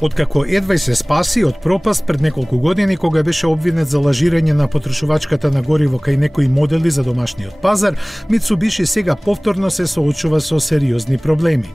Откако едвај се спаси од пропаст пред неколку години кога беше обвинет за лажирање на потрошувачката на гориво кај некои модели за домашниот пазар, Митсубиши сега повторно се соочува со сериозни проблеми.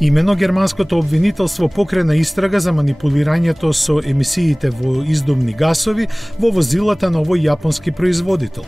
Имено германското обвинителство покрена истрага за манипулирањето со емисиите во издумни гасови во возилата на овој јапонски производител.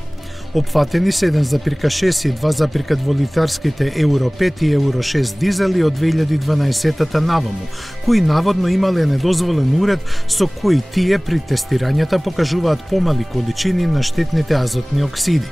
Опфатени се 1,6 и 2,2 литарските Евро 5 и Евро 6 дизели од 2012 наваму, кои наводно имале недозволен уред со кои тие при тестирањата покажуваат помали количини на штетните азотни оксиди.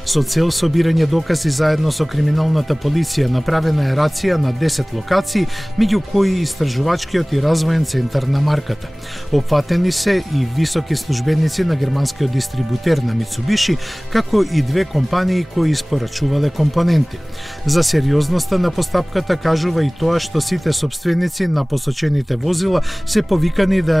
Со цел собирање докази заедно со криминалната полиција направена е рација на 10 локации, меѓу кои истражувачкиот и развоен центар на марката. Опфатени се и високи службеници на германскиот дистрибутер на Мицубиши, како и две компании кои испорачувале компоненти. За сериозноста на постапката кажува и тоа што сите собственици на посочените возила се повикани да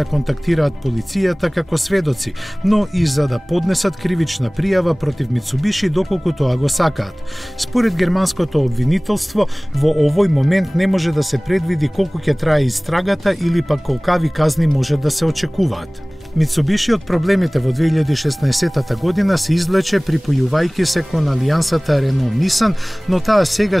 ја контактираат полицијата како сведоци, но и за да поднесат кривична пријава против Мицубиши доколку тоа го сакаат. Според германското обвинителство, во овој момент не може да се предвиди колку ќе трае истрагата или пак колкави казни може да се очекуваат. Мицубиши од проблемите во 2016 година се излече припојувајќи се кон алијансата Renault Nissan, но таа сега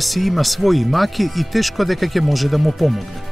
си има своји маки и тешко дека ќе може да му помогне.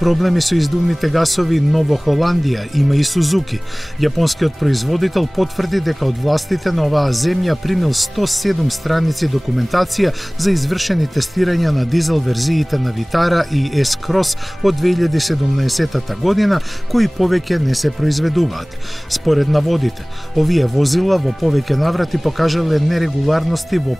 Проблеми со издувните гасови Ново Холандија има и Сузуки. Јапонскиот производител потврди дека од властите на оваа земја примил 107 страници документација за извршени тестирања на дизел верзиите на Витара и S-Cross од 2017 година, кои повеќе не се произведуваат. Според наводите, овие возила во повеќе наврати покажале нерегуларности во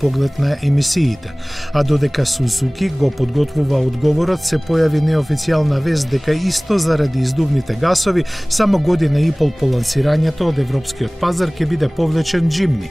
поглед на емисиите, а додека Сузуки го подготвува одговорот, се појави неофицијално неофицијална вест дека исто заради издувните гасови само година и пол по лансирањето од европскиот пазар ќе биде повлечен Джимни.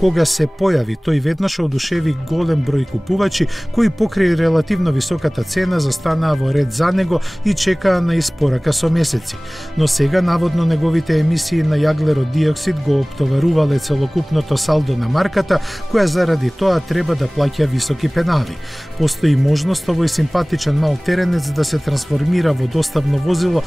Кога се појави, тој веднаш одушеви голем број купувачи кои покрај релативно високата цена застанаа во ред за него и чекаа на испорака со месеци. Но сега наводно неговите емисии на јаглерод диоксид го оптоварувале целокупното салдо на марката, која заради тоа треба да плаќа високи пенави. Постои можност овој симпатичен мал теренец да се трансформира трансформира во доставно возило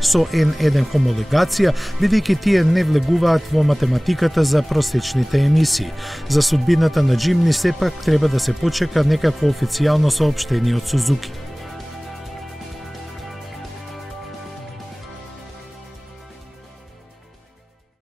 со N1 хомологација, бидејќи тие не влегуваат во математиката за просечните емисии. За судбината на Джимни сепак треба да се почека некакво официјално соопштение од Сузуки.